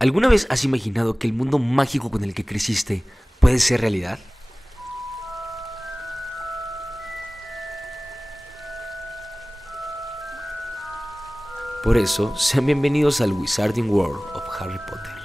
¿Alguna vez has imaginado que el mundo mágico con el que creciste puede ser realidad? Por eso, sean bienvenidos al Wizarding World of Harry Potter.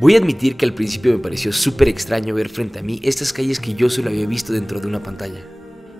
Voy a admitir que al principio me pareció súper extraño ver frente a mí estas calles que yo solo había visto dentro de una pantalla.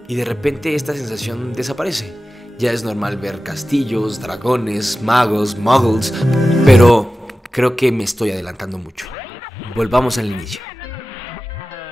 Y de repente esta sensación desaparece. Ya es normal ver castillos, dragones, magos, muggles, pero creo que me estoy adelantando mucho. Volvamos al inicio.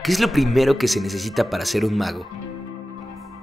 ¿Qué es lo primero que se necesita para ser un mago?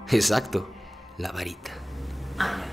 Exacto, la varita.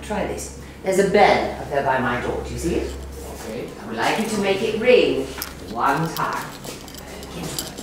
Try this. There's a bell up there by my door. Do you see it? Okay. I would like you to make it ring one time.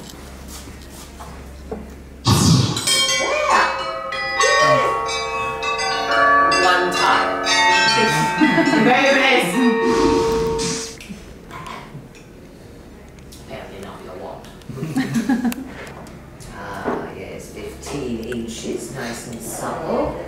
Yes, 15 inches, nice and supple.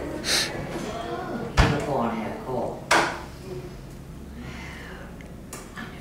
Unicorn hair core.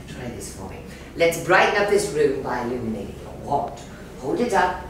Try this for me. Let's brighten up this room by illuminating your wand. Hold it up.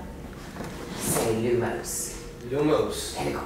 Say Lumos. Lumos. There we go.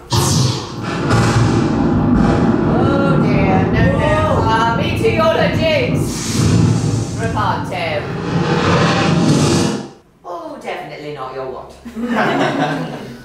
Oh dear, no, no. Uh, meteorologists. Reparte. lot.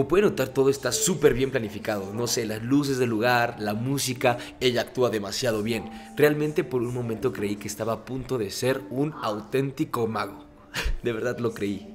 Como pueden notar, todo está súper bien planificado. No sé, las luces del lugar, la música, ella actúa demasiado bien. Realmente por un momento creí que estaba a punto de ser un auténtico mago. De verdad lo creí.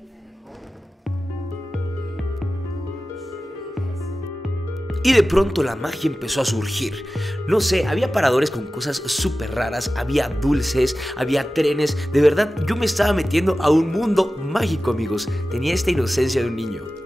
Y de pronto la magia empezó a surgir. No sé, había paradores con cosas súper raras, había dulces, había trenes. De verdad, yo me estaba metiendo a un mundo mágico, amigos. Tenía esta inocencia de un niño.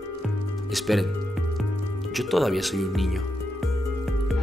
Esperen, yo todavía soy un niño.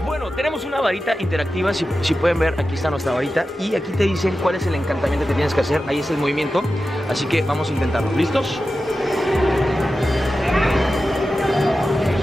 Bueno, tenemos una varita interactiva, si, si, pueden ver, aquí está nuestra varita y aquí te dicen cuál es el encantamiento que tienes que hacer, ahí es el movimiento, así que vamos a intentarlo, ¿listos?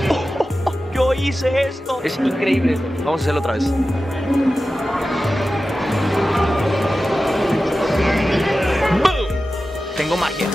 Yo hice esto, es increíble, vamos a hacerlo otra vez. ¡Boom! Tengo magia.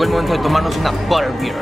Llegó el momento de tomarnos una butterbeer.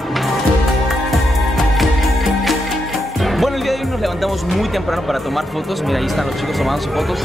Bueno, el día de hoy nos levantamos muy temprano para tomar fotos. Mira, ahí están los chicos tomando sus fotos.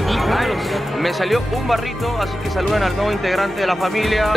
Y me salió un barrito, así que saluden al nuevo integrante de la familia.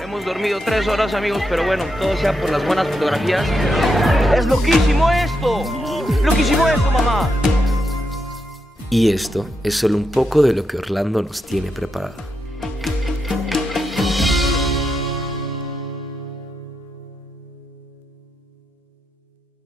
Hemos dormido tres horas, amigos, pero bueno, todo sea por las buenas fotografías. ¡Es loquísimo esto! ¡Loquísimo esto, mamá! Y esto es solo un poco de lo que Orlando nos tiene preparado.